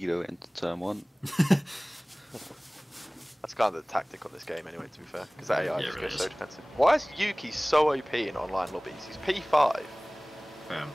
Might as well torpedo into turn one. That's kind of the tactic on this game anyway, to be fair. Because that AI Yeah, just it goes is. so defensive. Why is Yuki so OP in online lobbies? He's P5. Um,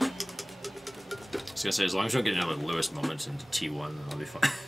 I was gonna say, as long as we don't get another Lewis moment into T1, then I'll be fine.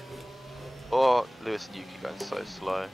Or Lewis and Yuki going so slow.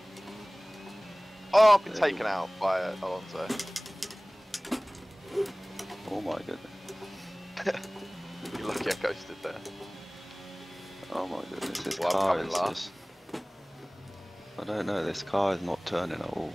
Oh, I've been Yeah. taken out by uh, Alonso. Oh my goodness. You're lucky I ghosted there. Oh my goodness, this Well, car is last. just... I don't know, this car is not turning at all.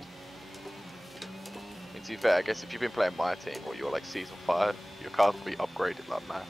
To be fair, I guess if you've been playing my team or you're like season 5, your car's will be upgraded like mad.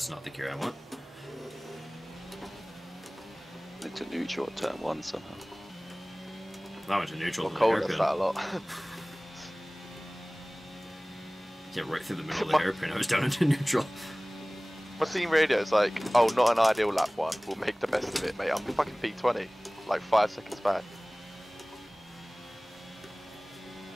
That's not the gear I want. Into neutral at turn one somehow. That went to neutral. Well, Cole does that a lot. Yeah, right through the middle of the My- hairpin. I was down into neutral. my team radio is like, oh, not an ideal lap one. We'll make the best of it, mate. I'm fucking P20, like five seconds back.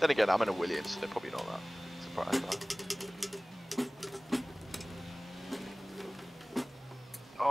Then again, I'm in a Williams, so they're probably not that surprised. By.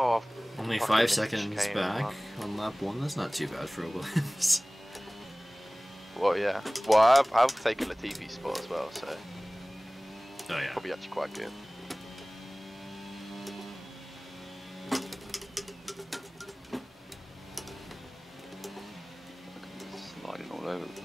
Oh, Only five seconds back man. on lap one. That's not too bad for a Williams. well, yeah. Well, I've, I've taken Latifi's spot as well, so Oh yeah. probably actually quite good. Sliding all over the.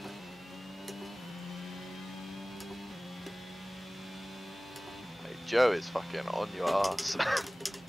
Mate, Joe is fucking on your ass.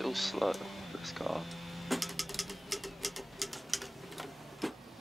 It's just so slow, this car.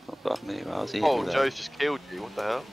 Not that me, how's he oh, hitting me Joe's just killed you. What the hell?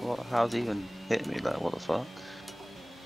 What, how's he even hitting me there, what the fuck?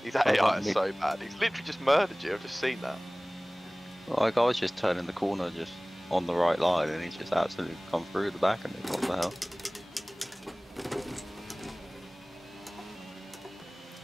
His Oh, AI that is me- so bad. He's literally just murdered you. I've just seen that. Like, I was just turning the corner just on the right line and he's just absolutely come through the back of me, what the hell?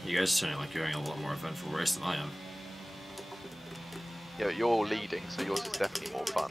You guys are sounding like you're having a lot more eventful race than I am. Yeah, but you're leading, so yours is definitely more fun.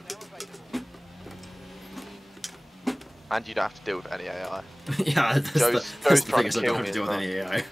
And you don't have to deal with any AI. yeah, that's, Joe's- the, Joe's that's the is I don't have to deal with any AI.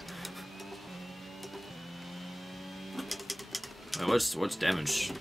Wait, what's what's damage?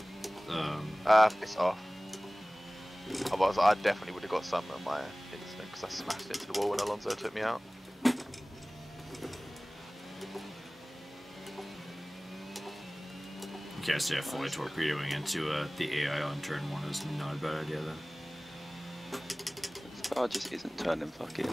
Um, Uh, piss off. Otherwise, I definitely would have got some on my instinct because I smashed into the wall when Alonso took me out. Okay, so yeah, fully torpedoing into uh, the AI on turn one is not a bad idea then. This car just isn't turning fucking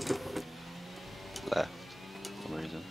left for some reason.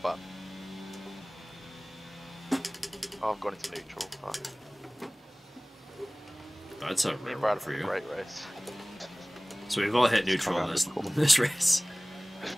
But oh, I've gone into neutral. Fuck. That's a Me real one for you. great race. So we've all hit neutral in this, this race.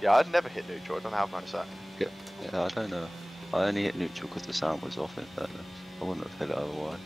Yeah, I'd never hit neutral. I don't know how I've that. Yeah, yeah, I don't know. I only hit neutral because the sound was off in fairness. I wouldn't have hit it otherwise.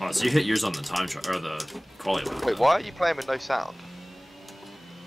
Oh, so you hit yours on the time trial or the quali lap. Wait, then. why are you playing with no sound?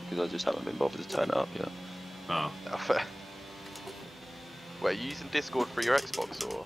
Because I just haven't been bothered to turn it up yet. Oh, Oh, fair. Wait, are you using Discord for your Xbox or?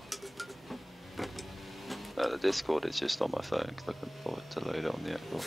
Uh, the Discord is just on my phone because I couldn't bother to load it on the Xbox.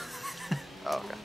Oh, okay.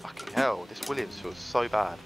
Fucking hell, this Williams feels so bad.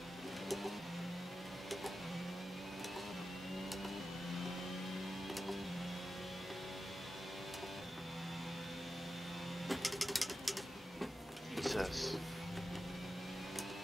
Jesus.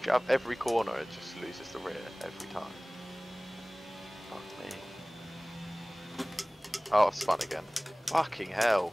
Get every corner, it just loses the rear every time. Fuck me. Oh, it's spun again. Fucking hell.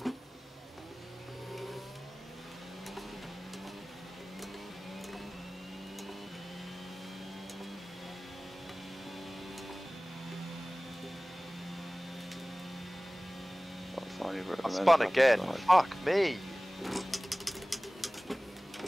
Oh finally I remembered spun again. Fuck me.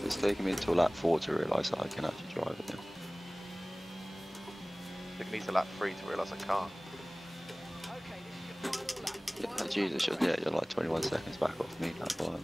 It's taking me until lap 4 to realise that I can actually drive it now. Took me to lap three to realise I can't. Yeah, Jesus, you're, yeah, you're like 21 seconds back off me that one.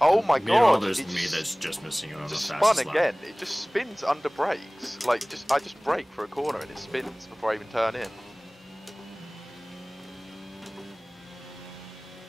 Oh my Meanwhile, god! there's me just- that's just missing out on the just fastest spun lap. again. It just spins under brakes. Like just I just brake for a corner and it spins before I even turn in.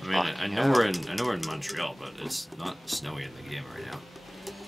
I mean, I, I know hell. we're in I know we're in Montreal, but it's not snowy in the game right now.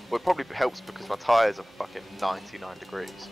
Well, it probably helps because my tyres are fucking 99 degrees.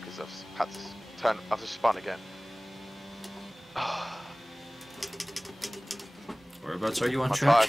Because I've had to turn. I've just spun again. Whereabouts are you on My track?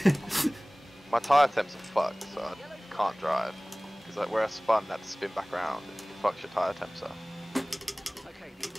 My tyre temps are fucked, so I can't drive. Because like where I spun, I had to spin back around. It fucks your tyre temps up.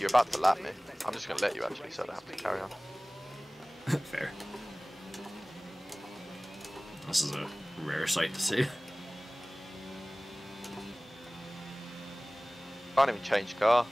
You're about to lap me. I'm just gonna let you actually, so I don't have to carry on. Fair. This is a rare sight to see. Can't even change car.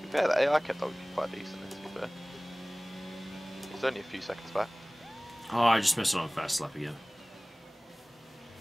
To be fair, the AI kept up quite decent, to be fair. It's only a few seconds back. Oh, I just missed it on fast lap again.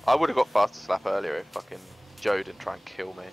I would have got faster slap earlier if fucking Joe didn't try and kill me.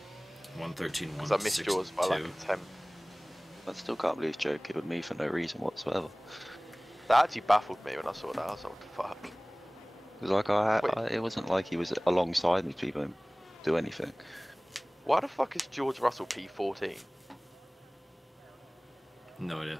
113, Because I missed yours by like a 10. I still can't believe Joe killed me for no reason whatsoever. That actually baffled me when I saw that. I was like, what the fuck? Because like I, I, it wasn't like he was alongside me to even do anything. Why the fuck is George Russell P14? No idea.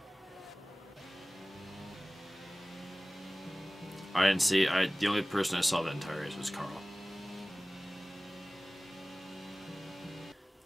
I didn't see. I the only person I saw that entire race was Karl.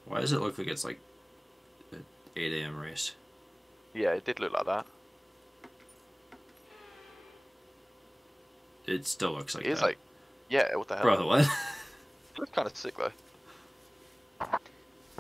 Why does it look like it's like an 8 a.m. race? Yeah, it did look like that. It still looks like It is that. like, yeah, what the hell? Brother, what? It looks kind of sick though.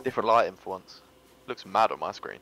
Different lighting for once. Looks mad on my screen.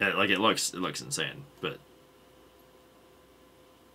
yeah, like it looks. It looks insane, but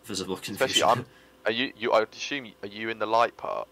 visible confusion. Especially, I'm. Are you? You? I would assume. Are you in the light part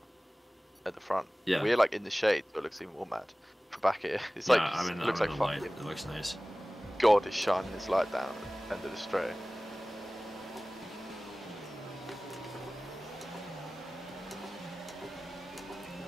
at the front? Yeah. We're like in the shade, so it looks even more mad. From back here, it's like I'm in, it looks like in the light. fucking It looks nice. God is shining his light down at the end of the straight.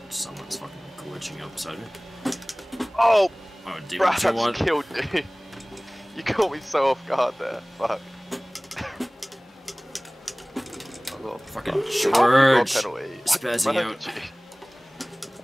Someone's fucking glitching up beside me. Oh, Oh, Brad, I Two One. killed you. you caught me so off guard there. Fuck. I, Fucking How have you got a George. spazzing out.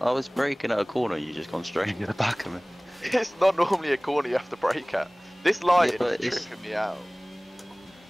You. I was braking at a corner, you just gone straight into the back of me. It's not normally a corner you have to brake at. This lighting but is it's- tripping me out.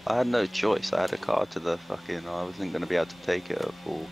I had no choice. I had a car to the fucking. I wasn't going to be able to take it at all.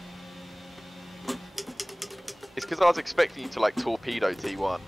It's because I was expecting you to like torpedo T1.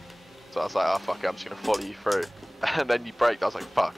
So I was like, oh fuck it, I'm just gonna follow you through. And then you braked, I was like, fuck.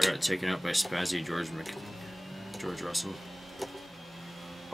I got taken out by Spazzy George Mc... George Russell.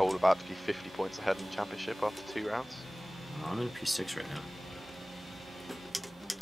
Pole about to be 50 points ahead in the championship after two rounds. Oh, I'm in P6 right now.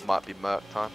Might be Merc time.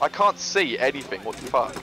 I can't see anything, what the fuck?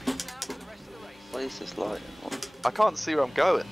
What is this lighting? What- I can't see where I'm going.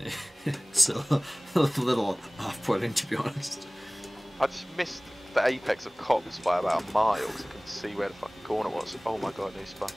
it's a little off-putting, to be honest. I just missed the apex of Copse by about a mile because I couldn't see where the fucking corner was. Oh my god, new spun.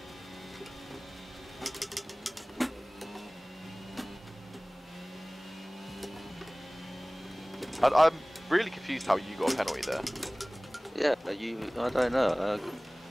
I, I'm really confused how you got a penalty there. Yeah, but you. I don't know.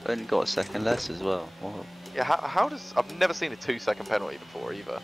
I only got a second less as well. What? Yeah, how, how does... I've never seen a two second penalty before either.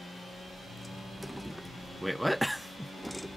Wait, what?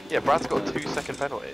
Yeah, Brad's got a two second penalty.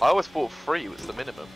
I always thought three was the minimum.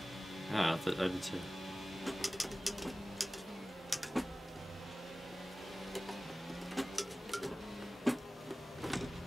Yeah, I, th- I did too.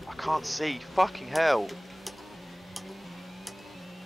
I can't see. Fucking hell.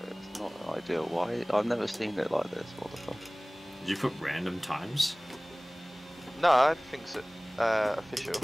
It's not ideal. Why? I've never seen it like this. What the fuck? Did you put random times? No, I think it's uh, official.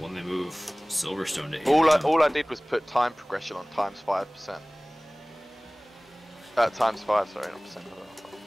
When they move Silverstone to All I, all I did was put time progression on times 5%. Uh, times 5, sorry, not percent. I don't know.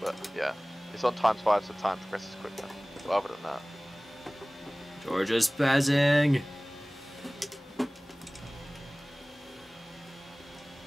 But, yeah. It's on times five, so time progresses quicker. But other than that, George is spazzing.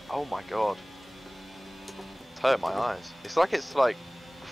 oh my god, it's hurting my eyes. It's like it's like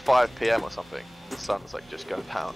5 p.m. or something. The sun's like just going down.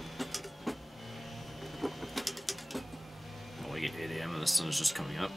Oh, we get 8 a.m. and the sun is just coming up.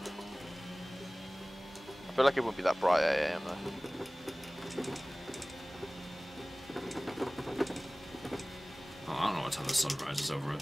I feel like it wouldn't be that bright at 8 a.m. though. Oh, I don't know what time the sun rises over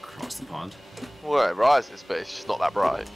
across the pond. Well, it rises, but it's just not that bright.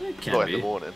It Not can in the morning.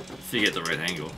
if you get the right angle.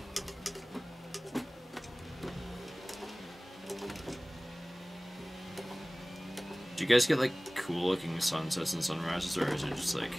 Do you guys get like cool looking sunsets and sunrises, or is it just like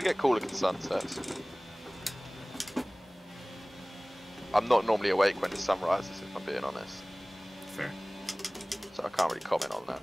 We get cool looking sunsets. I'm not normally awake when the sun rises, if I'm being honest. fair? So I can't really comment on that.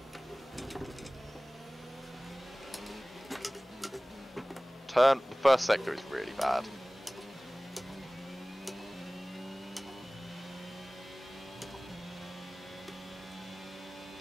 Turn, the first sector is really bad.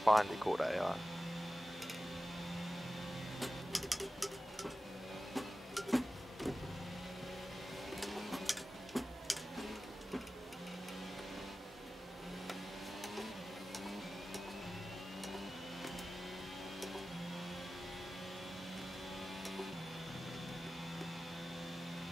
Finally caught AI.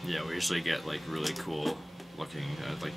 Yeah, we usually get like really cool looking at like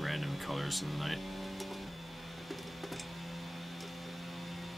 random colors in the night.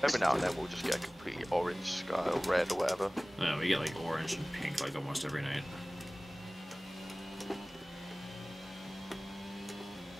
Every now and then we'll just get a completely orange sky or red or whatever. Yeah, we get like orange and pink like almost every night.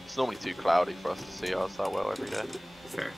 It's normally too cloudy for us to see ours that well every day. Fair.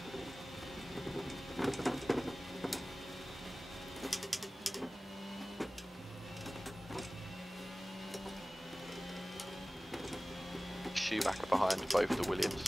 Schumacher behind both the Williams.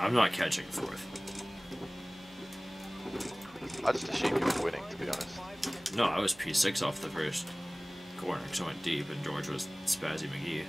I'm not catching fourth. I just assumed you were winning, to be honest. No, I was P6 off the first corner because I went deep and George was Spazzy McGee.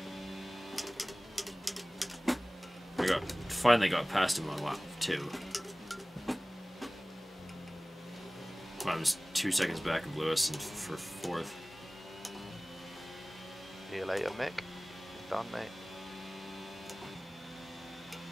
I got finally got past him on lap two. I was two seconds back of Lewis and for fourth. See you later, Mick. Done, mate.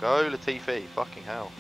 Go, Latifi. Fucking hell.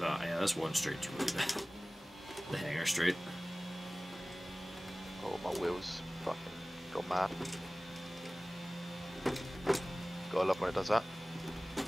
Ah, yeah, that's one straight too really. The hangar straight. Oh, my wheels fucking got mad. Gotta love when it does that. I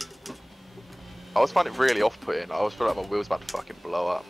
always find it really off-putting. I always feel like my wheel's about to fucking blow up.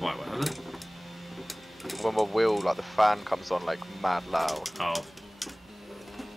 Why, what happened? When my wheel, like the fan comes on like mad loud. Oh,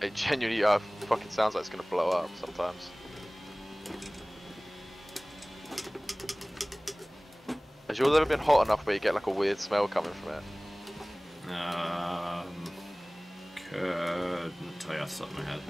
It genuinely uh, fucking sounds like it's gonna blow up sometimes. Has yours ever been hot enough where you get like a weird smell coming from it? um, couldn't tell you off the top of my head.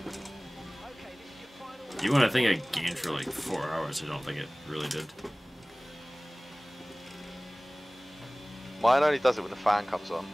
Even when I think I gained for like four hours, I don't think it really did. Mine only does it when the fan comes on.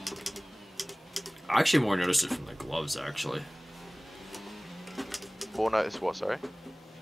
I actually more noticed it from the gloves, actually. More notice what, sorry?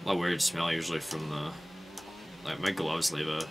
A weird smell usually from the... Like, my gloves leave a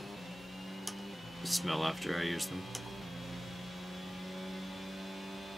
smell after I use them.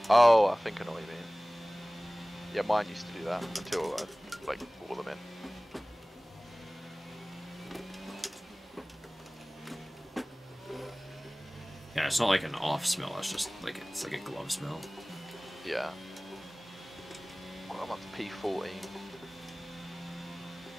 Oh, I think I know what you mean. Yeah, mine used to do that until I like wore them in. Yeah, it's not like an off smell, it's just like, it's like a glove smell. Yeah. Well, I'm up to P14.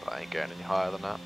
But I ain't going any higher than that.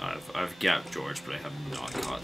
I've, I've gapped George, but I have not caught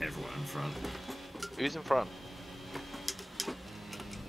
everyone in front. Who's in front?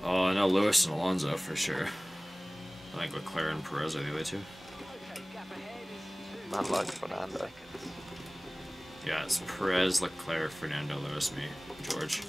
Oh, I know Lewis and Alonso for sure. I think Leclerc and Perez are the other two. Man like Fernando. Yeah, it's Perez, Leclerc, Fernando, Lewis, me, George.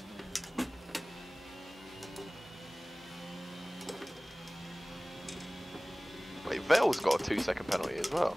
Wait, Vettel's got a two second penalty as well.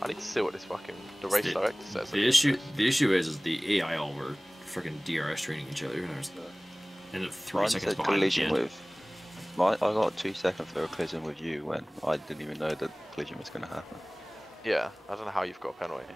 I need to see what this fucking the race The- director says. The issue, the issue is, is the AI all were freaking DRS training each other, and there's ended up three Mine seconds behind. at the collision with. My, I got two seconds for a collision with you when I didn't even know that collision was going to happen. Yeah, I don't know how you've got a penalty.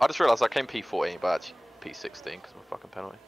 I just realised I came P14, but actually P16 because of a fucking penalty.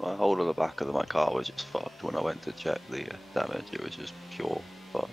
My whole of the back of my car was just fucked when I went to check the uh, damage. It was just pure fuck.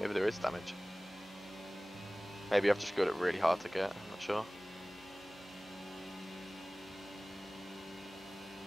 Maybe there is damage. Maybe I've just got it really hard to get. I'm not sure.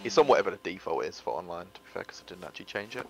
It's on whatever the default is for online, to be fair, because I didn't actually change it.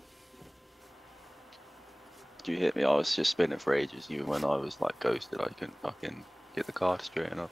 Did you hit me. I was just spinning for ages. Even when I was like ghosted, I couldn't fucking get the car to straighten up.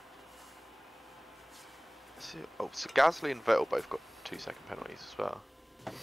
Oh, so Gasly and Vettel both got two second penalties as well. It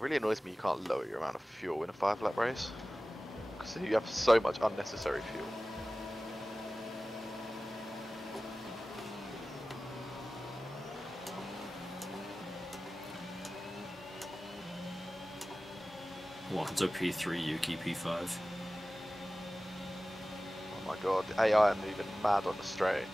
really annoys me you can't lower your amount of fuel in a five lap race. Because you have so much unnecessary fuel. Alonso P3, Yuki P5. Oh my god, the AI are moving mad on the straight.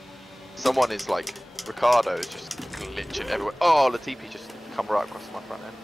Someone is like, Ricciardo is just glitching everywhere. Oh, Latifi just come right across my front end.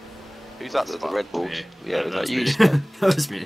Who's that? There's the? Red Bull. Me. Yeah, was that was you? that was me.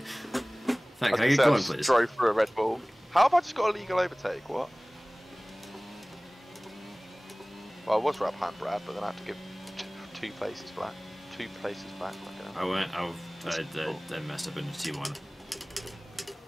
Thank, I can I was get gonna say, I going, just please? drove through a Red Bull. How have I just got a legal overtake? What? Well, I was right behind Brad, but then I had to give two places back. Two places back. Like, uh, I went, I, I, That's I, cool. Messed up in T1.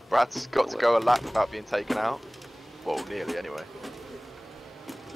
Brad's got to go a lap without being taken out. Well, nearly anyway.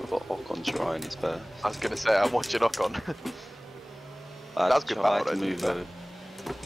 I've got Ocon trying his best. I was gonna say I'm watching Ocon. I That's to good try battle, to though, to be move fair. over.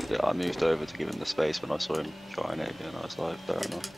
Yeah, I moved over to give him the space when I saw him trying it again. I was like, fair enough.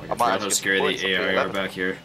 Like, I I might forgot actually how get scary points the up here, AI back here.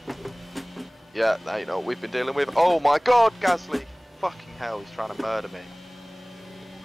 yeah, now you know what we've been dealing with. Oh my God, Gasly! Fucking hell, he's trying to murder me.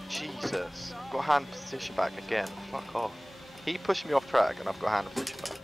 Jesus, got hand position back again. Fuck off. He pushed me off track, and I've got hand position back.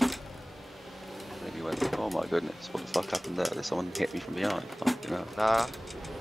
Then he went, oh my goodness, what the fuck happened there? Did someone hit me from behind? Fucking hell. Nah,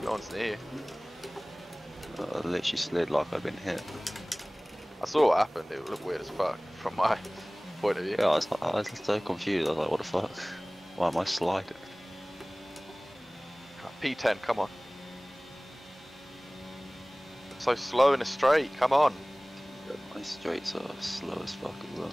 no one's near you. Uh, I literally slid like I'd been hit. I saw what happened. It looked weird as fuck from my point of view. Yeah, I was, I was so confused. I was like, what the fuck? Why am I sliding? P10, come on. So slow in a straight, come on. My straights are slow as fuck as well.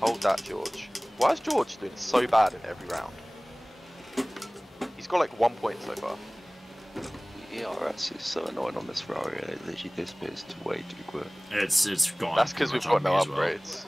Hold that, George. Why is George doing so bad in every round? He's got like one point so far. The ERS is so annoying on this Ferrari. It literally disappears way too quick. It's it's gone. That's because we've got no me as well. upgrades.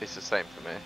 It's the same for me.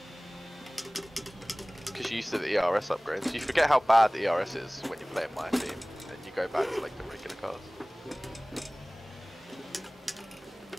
Because you used to the ERS upgrades. You forget how bad the ERS is when you play in my team, and you go back to like the regular cars.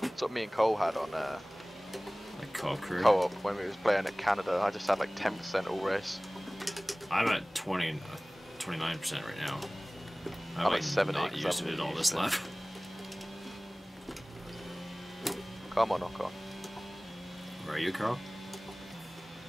That's what me and Cole had on uh, Like co-op co-op when we was playing at Canada. I just had like 10% all race. I'm at 20, uh, 29% right now. I'm I'm like at 70 not used to it all this lap. Come on, knock on. Where are you, Karl?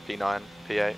P9, P8.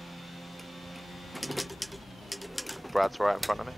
Brad's right in front of me.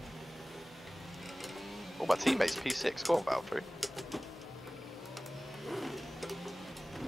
Oh, my teammate's P6. Go on, Valtteri.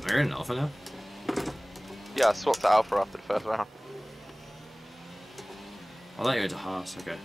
Are you in Alfa now? Yeah, I swapped to Alfa after the first round. I thought you went to Haas. Okay.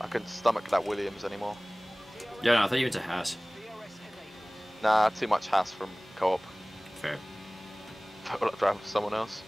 I couldn't stomach that Williams anymore. Yeah, no, I thought you went to Haas. Nah, too much Haas from co-op. Fair. I'll drive with someone else.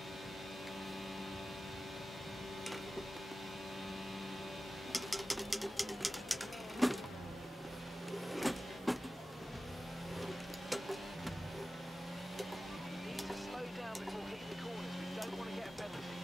Need to slow down before hitting the corners. We don't want to get a penalty.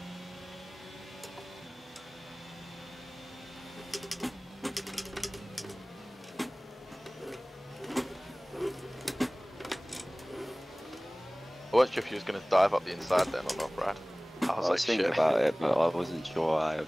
I wasn't sure if you was going to dive up the inside then or not, Brad. I was I was like, thinking shit. about it, but I wasn't sure. I,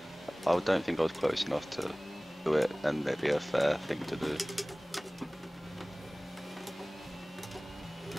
I don't think I was close enough to do it, and it'd be a fair thing to do.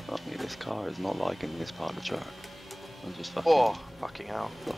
I mean, this car is not liking this part of the track. I'm just fucking. Oh, fucking hell. Come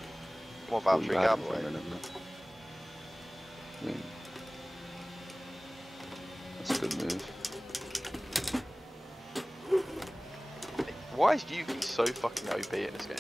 on, thought you Valtteri, had get it for a out minute there. I mean, that's a good move. Why is Yuki so fucking OP in this game?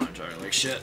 I'm driving like shit.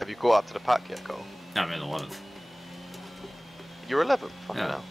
Have you caught up to the pack yet, Cole? I'm in 11th. You're 11. Fucking Yeah. hell.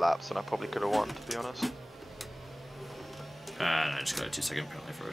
Laps and I probably could have won, to be honest. Ah, and I just got a two second penalty for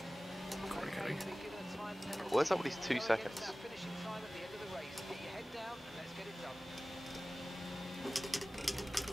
corner Okay, cutting. been given a time penalty. Where's that with these two seconds? That finishing time at the end of the race. Get your head down and let's get it done.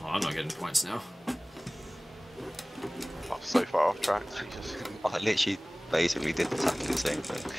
Oh, I'm not getting points now. I'm so far off track. Jesus. I literally basically did exactly the same thing.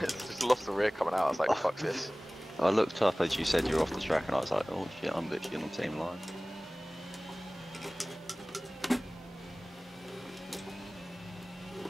Just lost the rear coming out. I was like, fuck this. I looked up as you said you're off the track, and I was like, oh shit, I'm literally on the same line.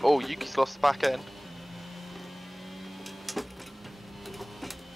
Oh, Yuki's lost the back end.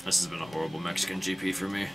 This has been a horrible Mexican GP for me.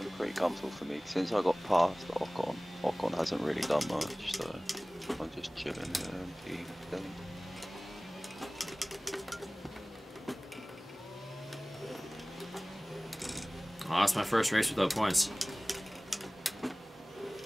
Been pretty comfortable for me since I got past Ocon. Ocon hasn't really done much, so I'm just chilling here and being steady. Oh, that's my first race without points.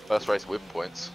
First race with points.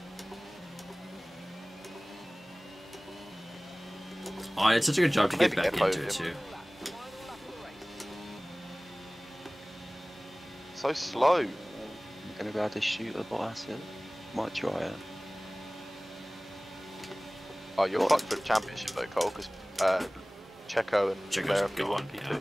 Oh, I did such a good job to get back get into it too. Final lap of the race. So slow. I'm gonna be able to shoot a Bottas here. Might try it. Oh, you're What? fucked for the championship though, Cole, because uh, Checo and Checo's Leclerc have gone, P1, P2. yeah.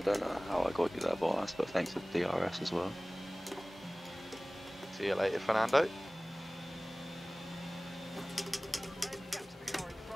I don't know how I got you that Bottas, but thanks to DRS as well. See you later, Fernando.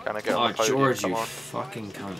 Can I get on Oh, the podium? George, Come you on. fucking cunt.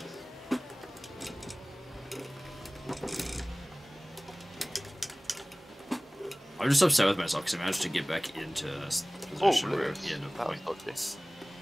I'm just upset with myself because I managed to get back into this Oh, position where at the end of That was point. dodgy.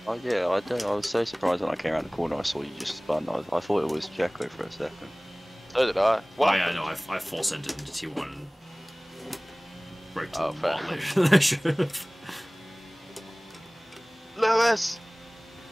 Oh yeah, I don't. I was so surprised when I came around the corner. I saw you just spun. I, I thought it was Checo for a second. So did I. Oh What? yeah, no, I, I full sent it into T1 and right to Oh, the fair. wall later than should have. Lewis!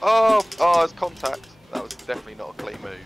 Oh, oh, it's contact. That was definitely not a clean move.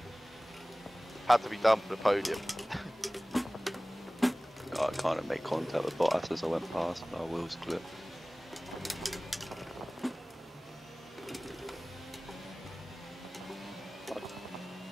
Had to be done for the podium. I kind of made contact with Bottas as I went past. My wheels clipped.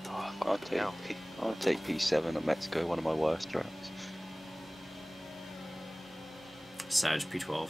I'll fucking take hell. P, I'll take P7 at Mexico, one of my worst tracks. Sag P12.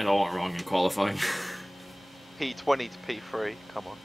It all went wrong in qualifying. P20 to P3, come on.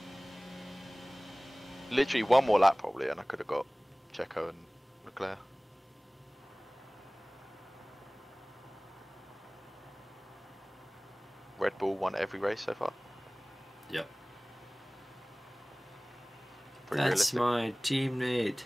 Literally one more lap probably and I could have got Checo and Leclerc. Red Bull won every race so far. yep. Pretty That's realistic. my teammate.